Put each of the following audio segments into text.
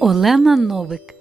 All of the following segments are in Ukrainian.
Олена Новик.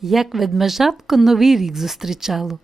Як ведмежатко Новий рік зустрічало.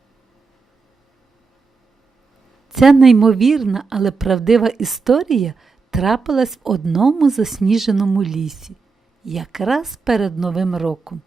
Ця неймовірна, але правдива історія трапилась в одному засніженому лісі, якраз перед Новим роком.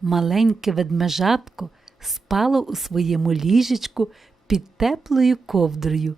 Маленьке ведмежатко спало у своєму ліжечку під теплою ковдрою,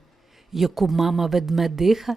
яку мама ведмедиха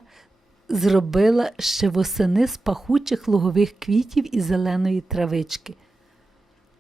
зробила ще восени з пахучих лугових квітів і зеленої травички.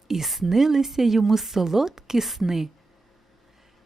І снилися йому солодкі сни.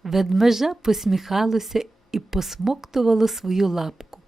Ведмежа посміхалося і посмоктувало свою лапку.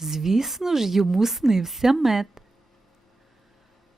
Звісно ж, йому снився мед.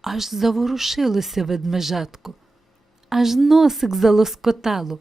Аж заворушилося ведмежатко, аж носик залоскотало.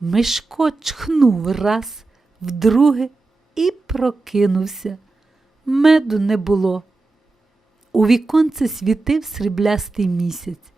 Мишко чхнув раз, вдруге і прокинувся. Меду не було. У віконце світив сріблястий місяць.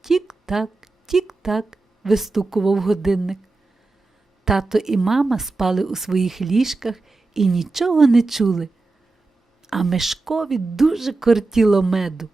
Тік-так, тік-так, вистукував годинник. Тато і мама спали у своїх ліжках і нічого не чули. А Мишкові дуже кортіло меду.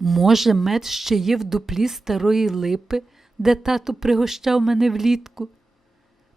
Може, мед ще є в дуплі старої липи, де тато пригощав мене влітку?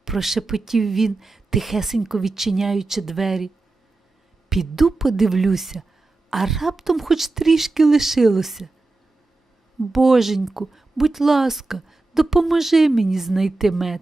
Прошепотів він, тихесенько відчиняючи двері. Піду подивлюся, а раптом хоч трішки лишилося. Боженьку, будь ласка, допоможи мені знайти мед.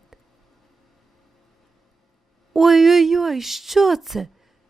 Ой-ой-ой, що це?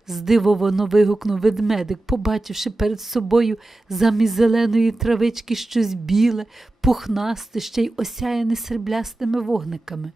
здивовано вигукнув ведмедик, побачивши перед собою замість зеленої травички щось біле, пухнасте, ще й осяяне сріблястими вогниками.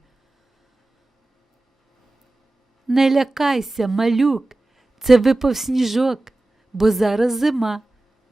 Не лякайся, малюк, це випав сніжок, бо зараз зима,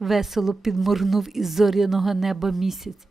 весело підморгнув із зоряного неба місяць.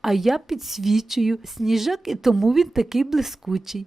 А я підсвічую сніжок і тому він такий блискучий.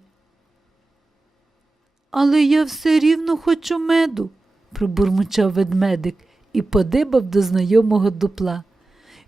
Але я все рівно хочу меду, пробурмочав ведмедик і подибав до знайомого дупла.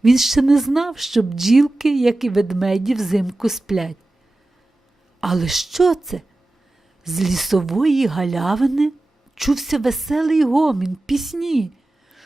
Він ще не знав, що бджілки, як і ведмеді, взимку сплять. Але що це? З лісової галявини чувся веселий гомін, пісні.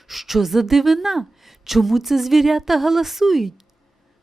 Що за дивина? Чому це звірята галасують?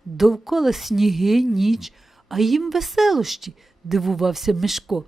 Довкола сніги, ніч, а їм веселощі, дивувався Мишко,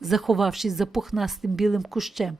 заховавшись за пухнастим білим кущем.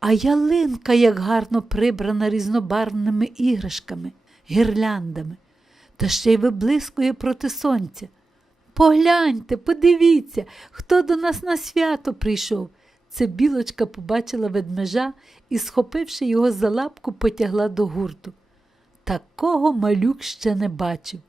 А ялинка як гарно прибрана різнобарвними іграшками, гірляндами, та ще й виблискує проти сонця. Погляньте, подивіться, хто до нас на свято прийшов. Це білочка побачила ведмежа і, схопивши його за лапку, потягла до гурту. Такого малюк ще не бачив.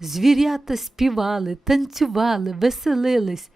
Звірята співали, танцювали, веселились,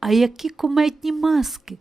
а які куметні маски.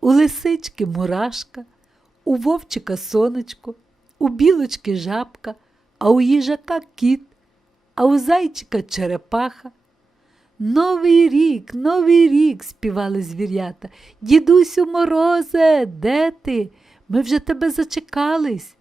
У лисички мурашка, у вовчика сонечко, у білочки жабка, а у їжака кіт, а у зайчика черепаха. Новий рік, новий рік, співали звірята. Дідусю морозе, де ти? Ми вже тебе зачекались.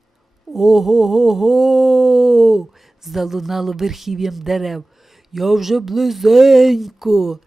Ого го го. залунало верхів'ям дерев. Я вже близенько.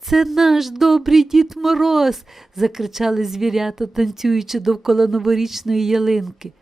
Це наш добрий дід Мороз, закричали звірята, танцюючи довкола новорічної ялинки.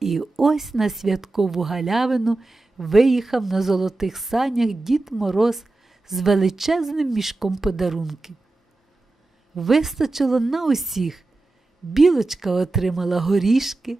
І ось на святкову галявину виїхав на золотих санях дід Мороз з величезним мішком подарунків. Вистачило на усіх. Білочка отримала горішки,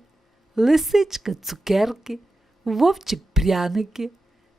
лисичка цукерки, вовчик пряники,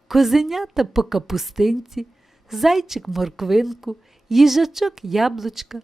козенята по капустинці, зайчик морквинку, їжачок яблучка,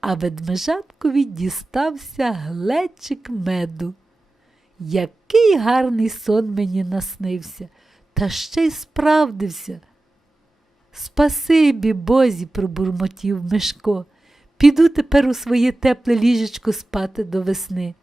а ведмежаткові дістався глечик меду. Який гарний сон мені наснився, та ще й справдився. Спасибі, Бозі, пробурмотів Мишко. Піду тепер у своє тепле ліжечко спати до весни.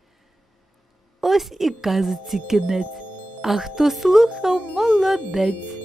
Ось і казиці кінець, а хто слухав, молодець.